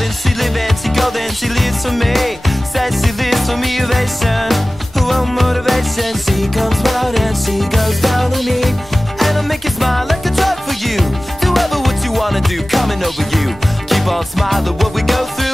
then she leave and she go, then she leaves for me. says she leaves for me, ovation. Who want motivation? She comes out and she goes down on me. And I make you smile like a drug for you. Do ever what you wanna do, coming over you. Keep on smiling what we go through.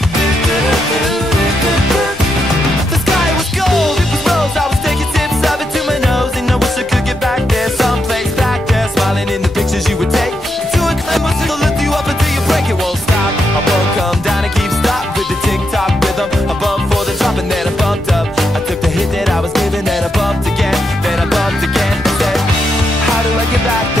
back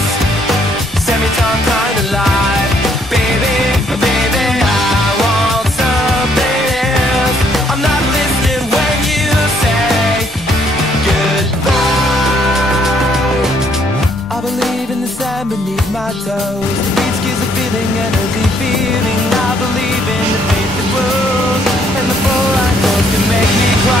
believe in the sand beneath my toes. The beats gives a feeling, energy feeling. I believe in the faith that rules, and the full I can make me cry.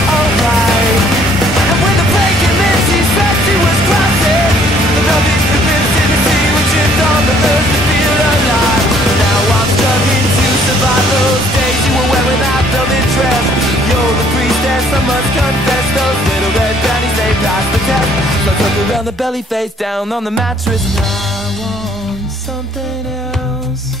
On the belly, face down on the mattress. And I want something else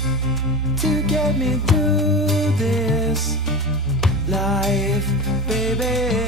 to get me through this life, baby.